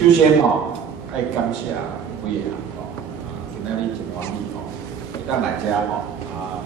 首先吼，爱感谢几个人吼，啊，今仔日真欢喜吼，会当来遮吼，啊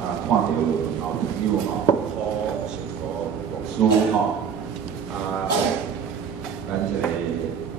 啊，看到老朋友吼，好成果牧师吼，啊，咱一个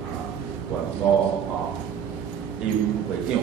啊，元老吼，林会长，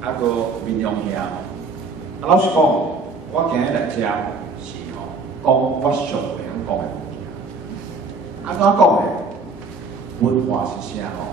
啊个民雄兄吼，啊，老实讲，我今日来遮是吼，讲我上袂晓讲的物件，啊，怎讲咧？文化是啥吼？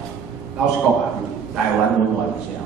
老实讲啊，台湾文化是啥吼？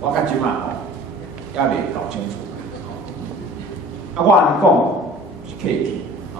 我甲即马吼，也未搞清楚。啊，我安尼讲是客气吼。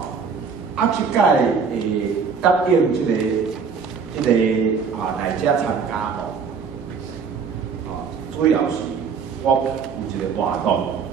啊，即届诶答应即个即个啊来遮参加吼，啊，主要是我有一个活动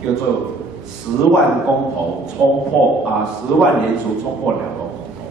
叫做十万公投冲破啊，十万年数冲破两个公投，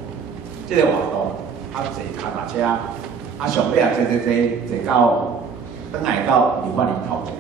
即个活动。啊，坐脚踏车，啊，上尾啊，坐坐坐坐到，转来到立法院头前，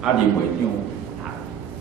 啊，林会长谈，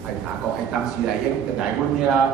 哎，他讲，哎，当时来应来阮遐，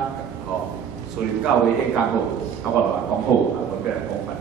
吼，所以到位应讲好，啊，我就话讲好，啊，我要来讲法，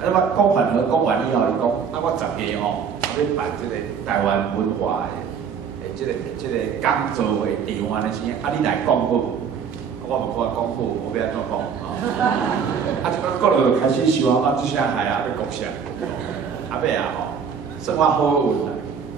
啊，我讲反和讲完以后，伊讲，啊，我十月吼，要办即个台湾文化的，诶，即个即个讲座的地方的时，啊，你来讲好。我无法讲好，我要安怎讲？啊，即摆国就开始想啊，即声害啊，要国啥？后尾啊吼，算我好运啦。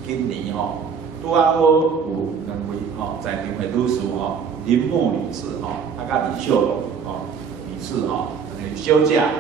今年吼，拄啊好有两位吼，在场的女士吼，林木女士吼，啊甲李秀龙吼，女士吼，诶休假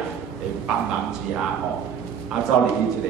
会帮忙之下吼，啊走入去即个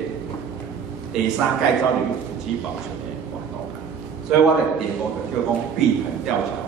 第三届走入去夫妻保存的活动。所以我咧电话就叫讲碧潭吊桥。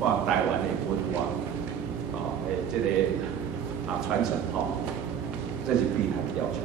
保存化台湾的文化，哦，诶，这个啊传承吼，这是必然的要求。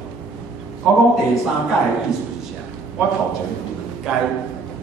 我讲第三届的意思是啥？我头前有两届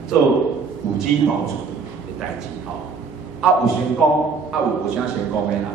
做古迹保存的代志吼，啊有成功，啊有无啥成功的啦，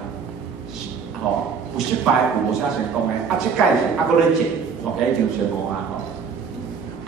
吼有失败，有无啥成功的，啊这届是啊搁咧做，大家已经成功啊吼。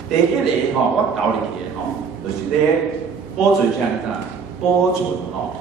第一个吼，我投入去的吼，就是咧保存啥物啊？保存吼，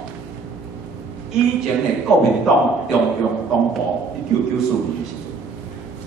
以前的国民党中央党部一九九四年的时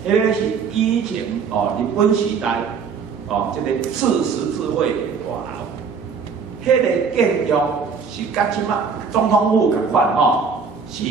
阵，迄个是以前哦日本时代哦即个次十字会大楼，迄个建筑是甲即马总统府共款吼，是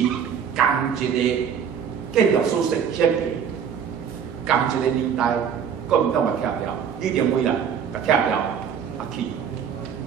同一个建筑师设设计，同一个年代国民党嘛拆掉，李登辉啦甲拆掉啊去，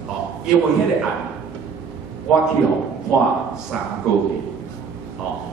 哦因为迄个案。我去吼花三个月，哦，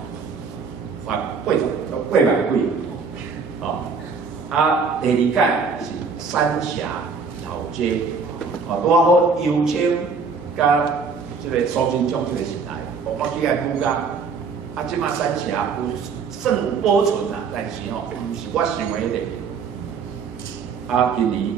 花八十八万几，哦，啊，第二届是三峡老街，哦，拄啊好邀请甲即个苏贞昌即个时代，我去个古家，啊，即马三峡有算有保存啊，但是吼，毋是我想诶迄个，啊，今年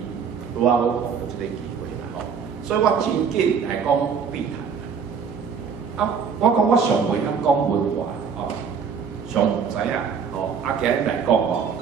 拄啊好有即个机会啦，吼，所以我真紧来讲避谈。啊，我讲我上袂晓讲文化，哦，上唔知影，哦，啊，今日来讲哦，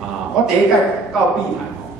啊，我第一届到碧潭哦，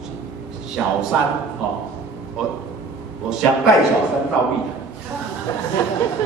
小三，哦，我我想带小三到碧潭，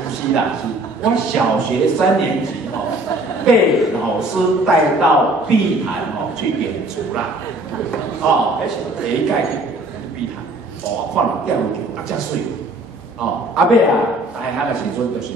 不是啦，是我小学三年级哦，被老师带到碧潭哦去演出啦，哦，而且第一届碧潭，哦，放了钓鱼啊，真水。哦，阿伯啊，大汉的时阵就是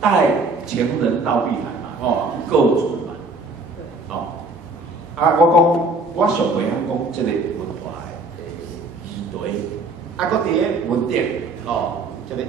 带情人到碧海嘛，哦，各处嘛，哦，啊，我讲我上袂晓讲即个文化的议题，啊，搁伫咧文典，哦，即个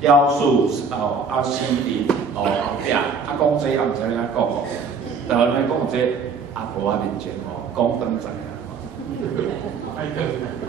雕塑，哦，啊，诗林，哦，后壁，啊，讲这啊，毋知影讲哦，然后咧讲这阿婆啊面前哦，讲灯仔啊，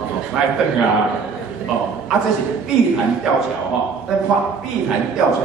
哦，卖灯啊。哦，啊，哦，啊这是碧潭吊桥吼，咱看碧潭吊桥，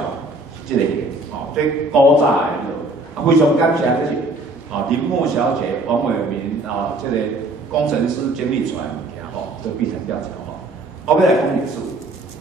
即个哦，最古早的啊，非常感谢这是哦，林木小姐、王伟明啊，这个工程师经历出来物件吼，这碧潭吊桥吼，后尾来讲历史，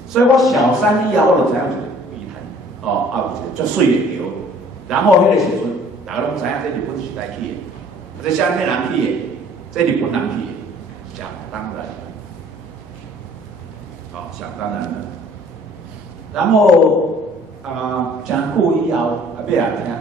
所以我小三以后我就知影就是碧潭哦，啊，就水的桥，然后迄个时阵，大家拢知影这日本时代起的，这下面人起的，这日本人起的，想当然。好，想当然了。然后啊，讲故意后啊，别人听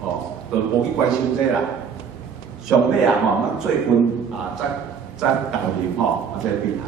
哦，都无去关心这啦。上尾啊吼，咱最近啊，再再导入吼，啊，这碧潭，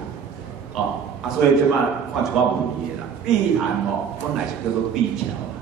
哦，啊，所以即摆看一寡问题啦。碧潭吼，本来是叫做避桥啦，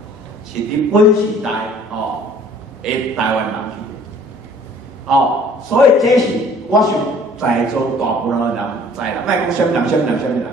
是伫本时代吼，诶，台湾人去的，哦，所以这是我想在座大部分人知啦，莫讲什么人、什么人、什么人，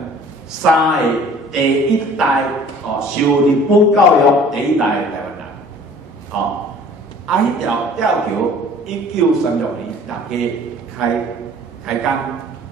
三个第一代哦，受日本教育第一代台湾人，哦，啊，迄条吊桥。一九三六年，大家开开工，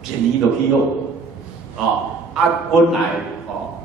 一年就起好。哦，啊，本来哦，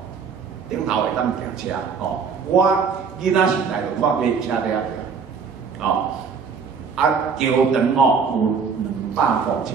顶头会当行车，哦，我囡仔时代就看过车顶，哦，啊，桥长哦有两百公尺，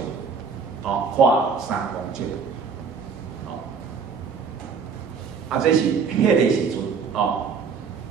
哦，宽三公尺，哦，啊，这是迄个时阵，哦，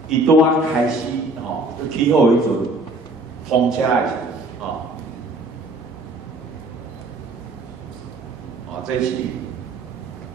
伊拄啊开始，哦，起好迄阵通车的时。这是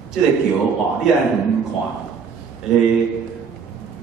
这个桥哦，你来远看，诶，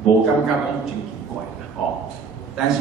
无感觉讲真奇怪啦，哦。但是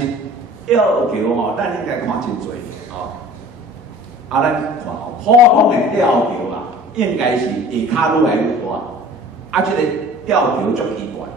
吊桥哦，咱应该看真多哦。啊，咱看哦，普通的吊桥啊，应该是下骹愈来愈大。啊，这个吊桥足奇怪，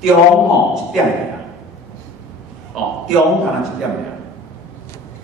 中哦一点尔，哦，中可能一点尔，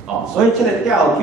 哦，所以这个吊桥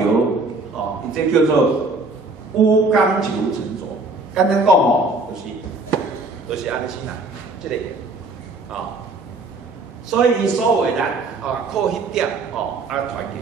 哦，伊这叫做。乌钢球沉着，简单讲吼，就是就是安尼先啦，即个啊，所以伊所有人啊靠迄点哦啊团结，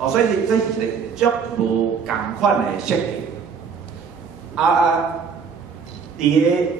哦，所以这是一个足无共款的设计，啊啊，伫个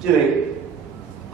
即个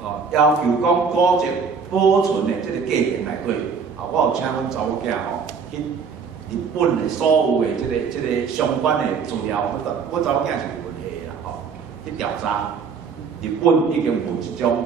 哦要求讲古迹保存的即个过程内底，啊，我有请阮查某囝吼去。日本的所有的即个、即个相关的资料，我查我查某囝是有问题啦，吼，去调查，日本已经有一种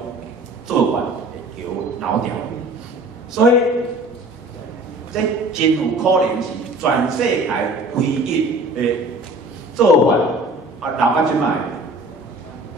做法会叫老掉，所以这真有可能是全世界唯一的做法。啊，留到即卖，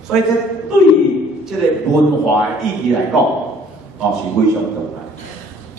所以这对于即个文化的意义来讲，哦是非常重要。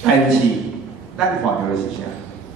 但是咱看到的是啥？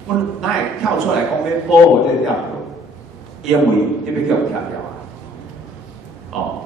阮哪会跳出来讲要保护这条桥？因为你要叫拆掉啊！哦，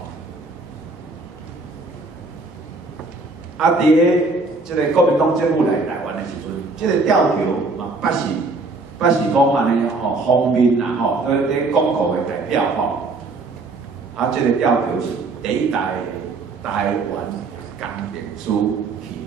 啊，伫个即个国民党政府来台湾的时阵，即个吊桥啊，不是不是讲安尼吼方面啊吼，对对，国库的代表吼，啊，即个吊桥是第一代台湾工程师起，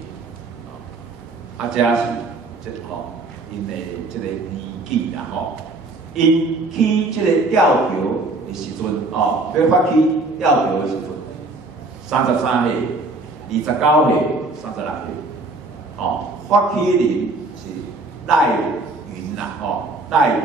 啊，这是即吼。因的即个年纪啦吼，因起即个吊桥的时阵哦，要发起吊桥的时阵，三十三岁、二十九岁、三十六岁，哦，发起人是赖云啦吼，赖云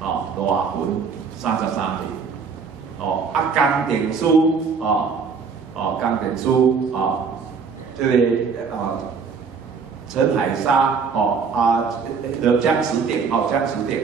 哦，罗华文三十三岁，哦，啊，工程师哦，哦，工程师哦，即个啊。陈海沙哦啊，呃江池店哦江池店，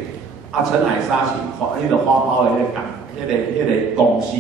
啊陈海沙是花迄个花苞的迄个港，迄个迄个公司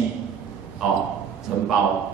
哦承包，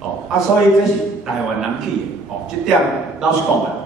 哦啊所以这是台湾人去的哦，这点老实讲啊，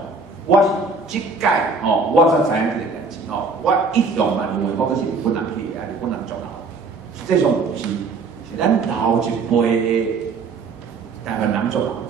我即届哦我才知影，我一向嘛认为我这是日本人去的，啊日本人做老，实际上不是，是咱老一辈的台湾人做老。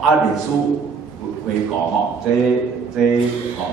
啊，历史回顾吼，这这吼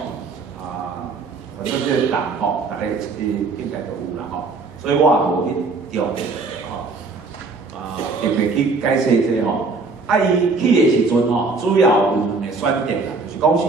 啊，反正这个党吼，大家应应该都有啦吼，所以我也无去调吼，啊，特别去解释这吼。啊，伊去的时阵吼，主要有两个选择啦，就是讲是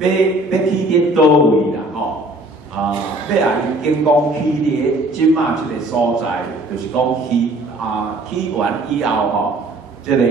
要要去伫倒位啦吼，啊，要啊伊经讲去伫即马即个所在，就是讲去啊去完以后吼，即个。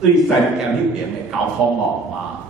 对三江迄边的交通哦嘛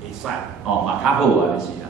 会使哦嘛较好啊就是啦，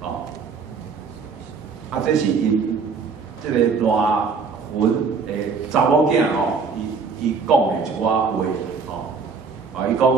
哦，啊这是因即个大云诶查某囝吼，伊伊讲的一寡话吼，啊伊讲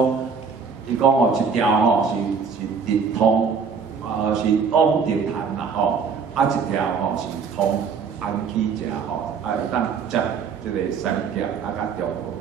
伊讲哦一条吼是是直通啊是往直潭啦吼，啊一条吼是通安溪遮吼，啊会当接即个三峡啊甲中国。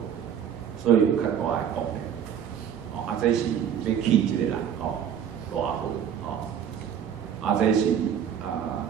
所以有较大的功能，哦，啊，这是要起一个人，吼，大号，哦，啊，这是啊，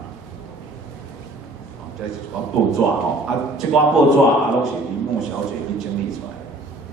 哦，这是一寡报纸，吼，啊，即寡报纸啊，拢是林木小姐去整理出来，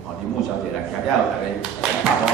哦，林木小姐来，大家有大家拍掌！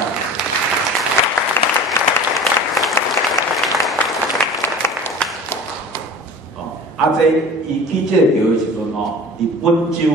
哦，啊，这伊起这个桥的时阵，吼，伫本州，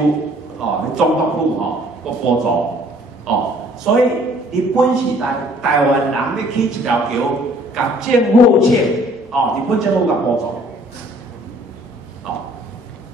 哦，迄总督府，吼，国补助。哦，所以日本是台台湾人咧起一条桥，甲政府请，哦，日本政府甲补助，哦，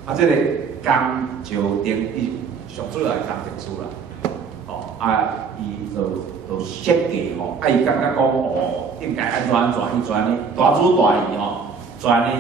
啊，这个江就定伊上主要系工程师啦，哦，啊，伊就就设计吼，啊，伊感觉讲哦，应该安怎安怎，伊全呢大主大义吼，全呢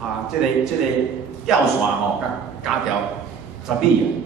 啊，这个这个吊线吼，甲加条十米。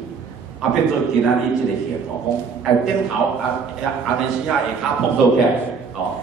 啊，啊变做今仔日即个线吼，讲哎顶头啊，阿尼斯啊下骹碰到起来，哦，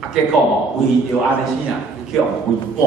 啊结果吼为着阿尼斯啊，去用规半，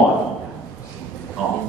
哦，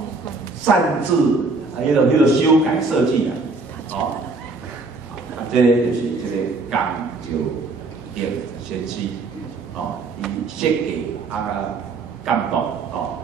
擅自啊迄个迄个修改设计啊，哦，啊，这个就是这个工就业先期，哦，以设计啊感动，哦，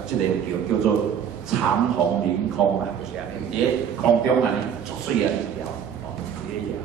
啊，这个叫叫做。长虹凌空啊，就是安尼，伫空中安尼足水啊一条，哦，这个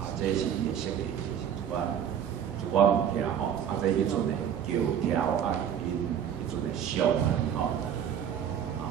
啊，这是伊的设计，一寡一寡物件吼，啊，这迄阵的桥条啊，因迄阵的像啊，吼，啊，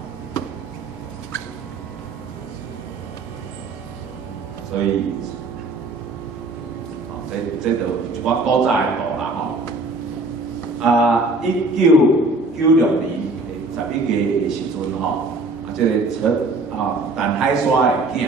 所以，啊，这这就一寡古早的图啦，啊，一九九六年诶。十一月的时阵吼，啊，这个陈啊，陈海沙的囝，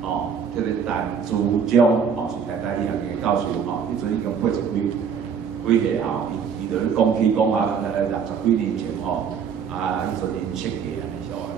哦，这个陈祖江，哦，是台大医学的教授，吼，迄阵已经八十几几岁吼，伊伊就咧讲起讲啊，六十几年前吼，啊，迄阵因设计安尼是话，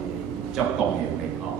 足公平的吼，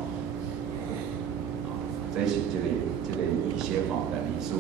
啊，这是这个这个医学吼的历史，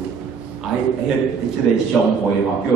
啊，迄迄即个商会吼叫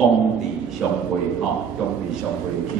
工地相会，吼，工地相会去。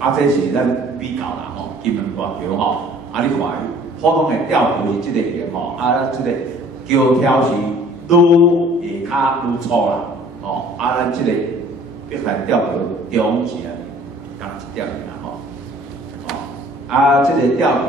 啊，这是咱比较啦吼，金门大桥吼，啊，你看普通的吊桥是即个型吼，啊，即个桥条是愈下骹愈粗啦，吼，啊，咱即个碧海吊桥中是啊，刚一点啦吼，哦，啊，即个吊桥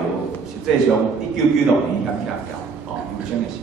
实际上一九九六年才拆掉，哦，有生的时，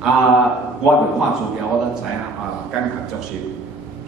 啊，我着看资料，我都知影啊，感觉足深，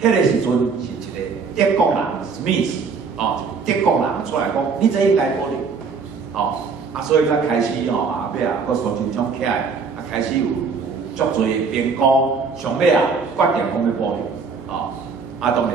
迄个时阵是一个德国人 Smith。哦，德国人出来讲，你这应该保留，哦，啊，所以才开始吼，后尾啊，个苏金昌起来，啊，开始有足多变故，上尾啊，决定讲要保留，哦，啊，当然，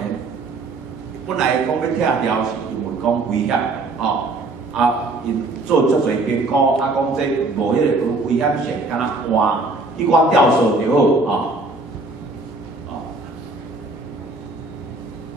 本来讲要拆掉是因为讲危险，哦，啊，因做足多变故，啊，讲这无迄个危险性，敢若换一寡吊索就好，哦，哦，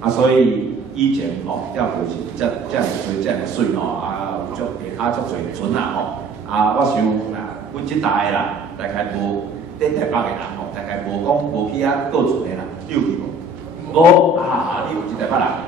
啊，所以。以前吼，钓过是遮遮尔多遮尔水吼，啊，足下骹足侪船啊吼，啊，我想啊，阮即代啦，大概无在台北的人吼，大概无讲无去遐过船的啦，有去无？无啊，你有一台北啦，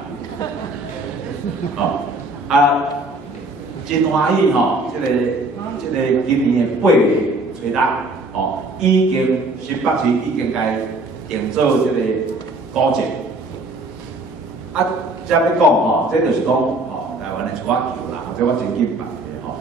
哦，啊，真欢喜吼，即个即个今年的八月初六，哦，已经新北市已经该定做即个高铁，啊。这要讲吼，这就是讲吼，台湾的一寡桥啦，或者我真紧办的吼，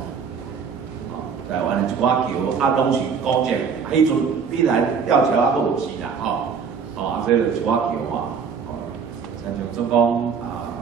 哦，台湾的一寡桥啊，拢是古建，迄阵比来吊桥啊，都有时啦，吼，哦，啊，这个一寡桥啊，哦，像像讲啊，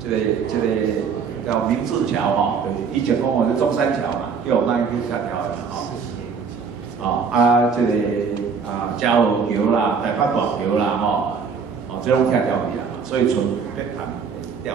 这个这个叫明治桥吼，就是以前讲我是中山桥嘛，叫那一条桥，哦，啊，这个啊，嘉禾桥啦，台北大桥啦，吼，哦，这种条条去啊。所以从别谈调调，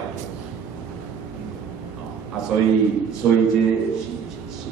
啊，所以所以这是是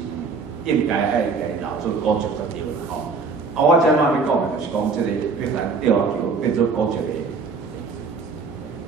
应该爱该老做高级的调啦，吼。啊，我今嘛要讲的就是讲这个别谈调调变做高级的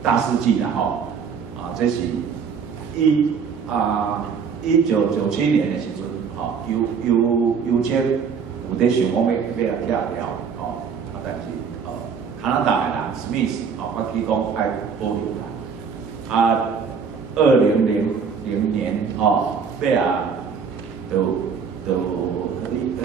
大事记啦，吼。啊，这是一啊一九九七年的时阵，吼，有有有钱有在想讲要要来调调，吼，啊，但是哦。加拿大的人，Smith，哦，我提供爱保留啦。啊，二零零零年，哦，贝尔就就你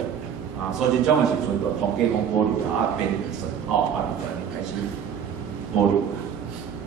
啊，所以种的时阵就通过讲保留啊，变成吼啊，就开始保留。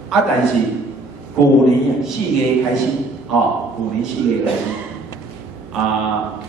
啊，但是去年四月开始，吼，去年四月开始，啊，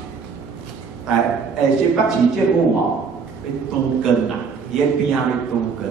哎，诶，新北市政府吼要拄根啦，伊个边啊要拄根，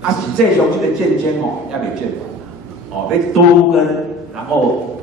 啊，实际上这个建间吼也未建完啦，哦，要拄根，然后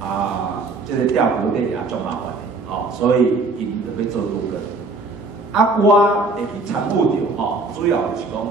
啊，这个调湖底也足麻烦的，哦，所以因就要做拄根。啊，我会去参与着吼，主要就是讲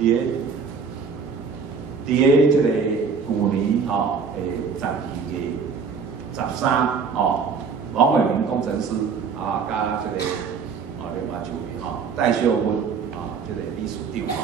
伫个。伫个即个旧年吼，诶，十二月十三吼，王伟明工程师啊，加即个啊另外一位吼，戴秀芬啊，即个秘书长吼，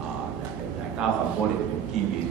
啊来来加环保人员见面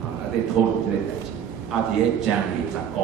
啊，咧讨论即个代志。啊，伫个正月十五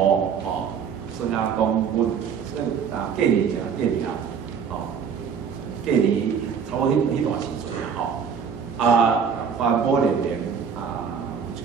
吼，算啊讲阮算啊过年前过年啊，吼，过年差不多迄迄段时阵啊，吼，啊环保人员。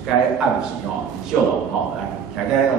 该暗时吼，李秀龙吼来，大家吼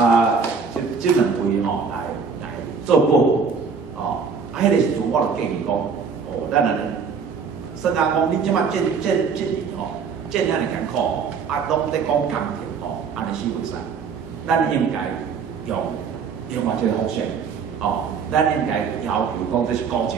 啊，即即两位吼来来做过，哦，啊，迄个时阵我就建议讲，哦，咱安尼，说阿讲你即马建建建年吼，建遐尼艰苦，啊，拢在讲工程吼，安尼死袂使，咱应该用另外一个方式，哦，咱应该要求讲这是高级，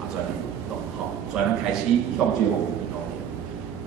啊，专业。全开始向这方面努力。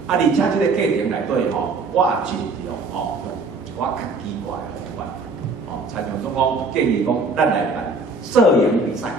啊，而且即个过程内底吼，我也尽量吼，一寡较奇怪的方法，哦，参像中讲建议讲，咱来办摄影比赛，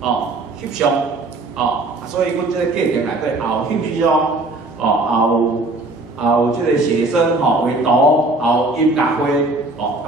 哦，翕相，哦，所以阮这个过程内底也有翕相，哦，也有也有这个写生吼，画图，也有音乐会，哦，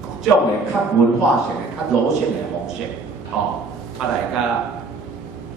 各种的较文化性的、较柔性的方式，哦，啊来甲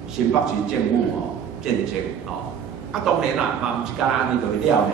新北市政府吼。见证哦，啊当然啦，嘛毋是干安尼就了呢。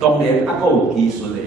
当然啊，佫有技术的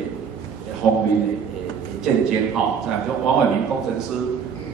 方面的诶诶见证吼，像像王伟明工程师，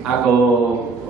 啊佫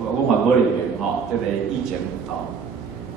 阮环保人员吼，即个以前吼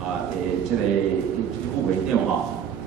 啊诶，即个副会长吼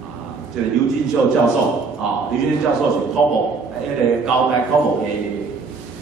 啊，即个刘金秀教授啊，刘金秀教授是土木迄个高台土木系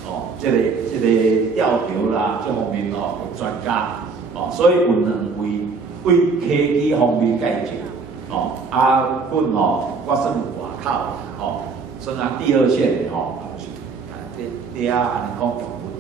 哦，即个即个吊桥啦，这方面哦专家哦，所以有两位。为科技方面改进，哦，啊，阮吼，我算外口，吼，算啊第二线吼，啊是，啊，伫伫啊安尼讲文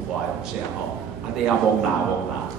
化用啥吼，啊伫啊蒙拉蒙拉，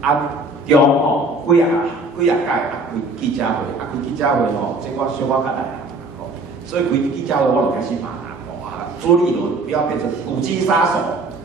啊中吼几啊几啊届啊开记者会，啊开记者会吼，即我小可较来吼，所以开记者会我就开始骂人吼，啊朱立伦不要变成古迹杀手，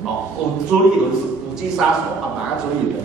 哦，朱立伦是古迹杀手，啊哪个朱立伦？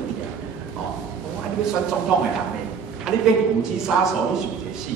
你要选总统的人呢？啊，你变古迹杀手，你是不是死？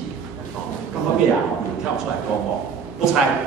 哦，到后面啊，又跳出来讲哦，不猜，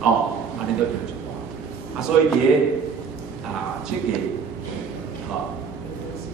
哦，啊，你都有句话，啊，所以咧，啊，这个，哦，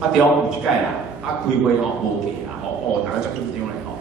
啊，中有一届啦，啊，开会哦，无去啊，哦，哦，大家足紧张嘞，吼，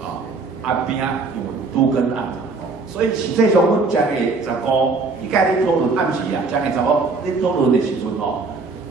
哦，啊边啊，因为拄跟案，哦，所以实际上，阮讲个十五，伊甲你讨论暗时啊，讲个十五，你讨论的时阵吼。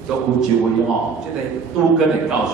都有一位吼，即个拄根的教授，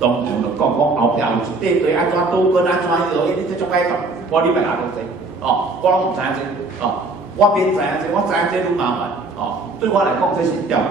当场就讲讲后壁有一堆堆安怎拄根安怎迄落，你这种解答，我你别阿拢知，哦，我拢毋知影这，哦，我免知影这，我知影这愈麻烦，哦，对我来讲这是钓鱼，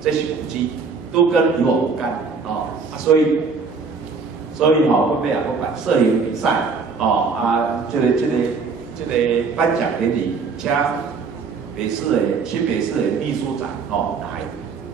这是古迹，拄根与我无干，哦，啊，所以，所以吼，我要啊，我办摄影比赛，哦，啊，即个即个即个颁奖典礼，请北市的新北市的秘书长，哦，来。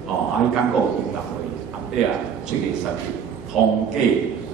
哦，啊，伊讲过音乐会，后壁啊，七月十日通过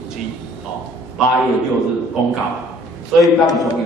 之，哦，八月六日公告，所以当上给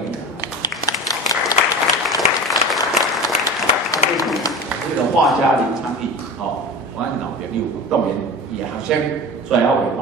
个画家林昌义，哦，我是老朋友，当然也学生出来画图，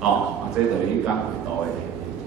哦，啊，这等于讲画图的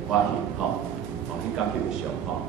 关系，哦，哦，你讲翕相，哦，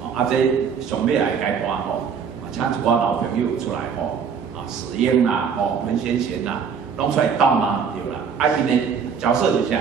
哦，啊，这上尾来解单，吼。请一寡老朋友出来吼，啊，史英啦，吼，彭先贤啦，拢出来斗嘛，对啦。啊，因的角色是啥？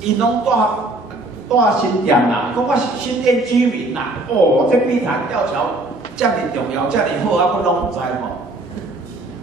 伊拢带带新店啦，讲我新店居民啦。哦，这碧潭吊桥这么重要，这么好，啊，我拢唔知吼。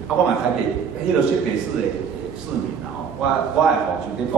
啊，我嘛台北，迄个新北市的市民啦，吼，我我系服就伫讲。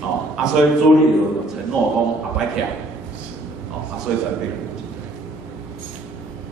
哦，啊，所以主力就承诺讲也歹跳，哦，啊，所以才变。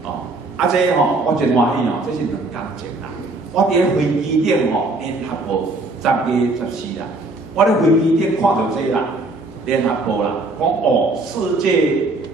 哦，啊，这吼，我真欢喜哦，这是两工前啦。我伫咧飞机顶吼，联合报十月十四啦，我伫飞机顶看到这啦，联合报啦，讲哦，世界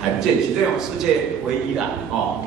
罕见，是这种世界唯一啦，哦，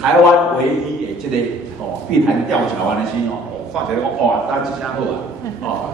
台湾唯一的这个哦，碧潭吊桥啊那些哦，看起来讲哇，大吉祥好啊，哦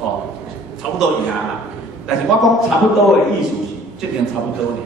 哦，差不多一样啦。但是我讲差不多的意思是，这点差不多呢。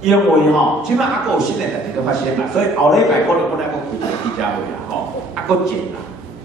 因为吼，即摆还佫有新的代志在发生啦，所以后礼拜可能我来佫开一个记者会啦，吼，还佫紧啦。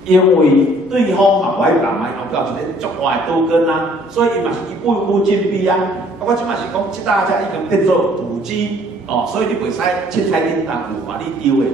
因为对方嘛，我讲嘛，后到一个足大的刀根啊，所以伊嘛是一步一步进逼啊。啊，我即摆是讲，即大家已经变做土鸡哦，所以你袂使凊彩叮当有法你丢的。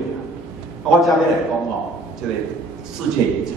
啊，我这边来讲吼，即个世界遗产，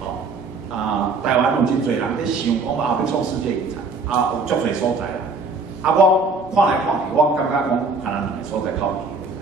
哦，啊，台湾有真侪人在想讲啊，要创世界遗产，啊，有足侪所在啦。啊，我看来看去，我感觉讲，可能两个所在靠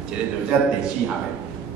近，一个就是第四项的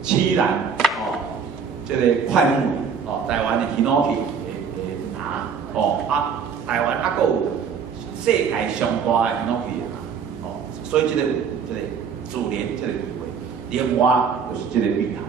七兰哦，这个快木哦，台湾的 Hinoki 的的茶哦，啊，台湾啊，有世界上大的 Hinoki 的哦，所以这个这个主联这个地位，另外就是这个碧潭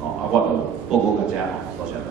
哦，啊，我都报告大家，多谢大家。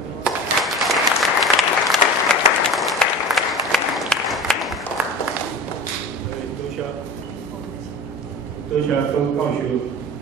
多谢都教授，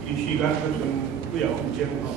伊时间可剩不了五钟吼。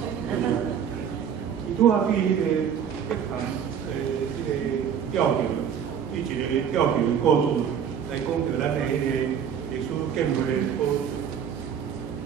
伊拄啊比迄个一堂诶，迄个调调，对一个调调的故事来讲着咱的迄个历史建筑的故事。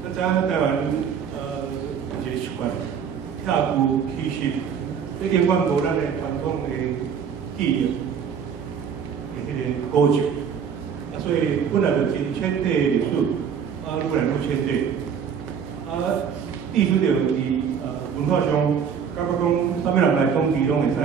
咱知影台湾呃一个习惯，跳舞其实已经贯无咱的传统的记忆诶迄个古迹，啊，所以本来就真浅的历史。啊，愈来愈浅底，啊，意思就是呃文化上，感觉讲啥物人来统治拢会使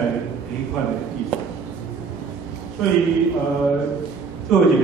一款的意思。所以呃，作为一个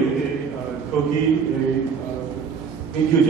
呃科技的呃研究者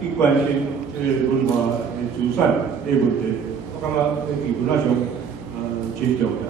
去关心这个文化的祖产这个问题，我感觉在文化上呃真重要。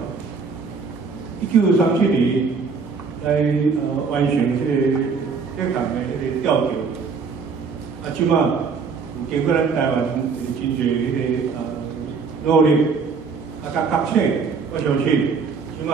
一九三七年来呃完成这个这项的这个调查。啊，即马有经过咱台湾真侪迄个呃努力，啊，甲觉醒，我相信即马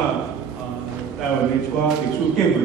啊台湾的一寡历史建筑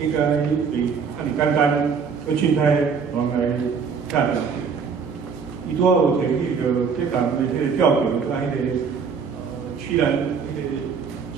应该会较简单，去凊彩往来下调。伊拄好有提起着即项的迄个调查，甲迄个呃虽然迄个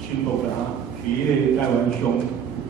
新博啦，是迄个台湾上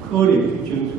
可能去争取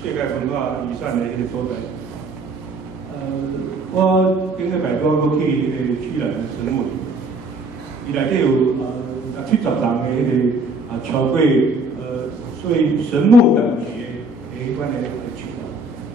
世界文化遗产的迄个所在。呃，我顶个摆我去迄个居然神会，伊内底有呃七十人的迄个啊超过呃，所以神木等级的迄款的群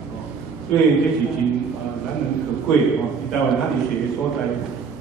哦，所以这是真啊难能可贵哦。台湾它的些所在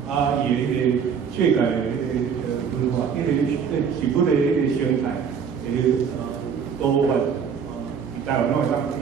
啊，伊的迄个世界的迄个文化，迄个个食物的迄个生态，迄个呃多元啊，台湾拢会当去。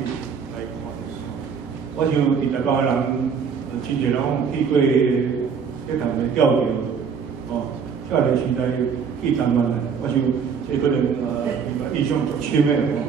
我想，伫台北个人，真侪人去过迄趟的钓钓，哦，少年时代去参观的。我想，这可能呃，印象足深的哦。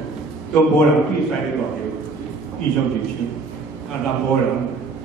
中国人去西个大钓，印象最深。啊，南部人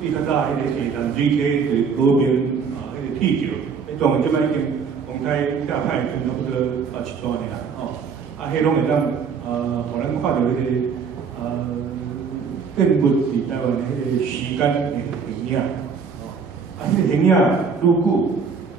去较早迄个下淡水溪的高边啊，迄个铁桥，迄当然即摆已经公开下派，差不多啊七十年啦，哦。啊，迄拢会当呃，互咱看到迄个呃。建物伫台湾的迄个时间的形影，哦，啊，迄个形影愈久，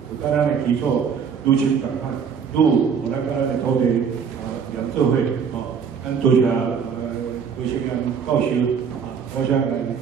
就甲咱的基础如深更快，愈互咱甲咱的土地啊连做伙，哦，咱做下呃，为什么教授啊，我想。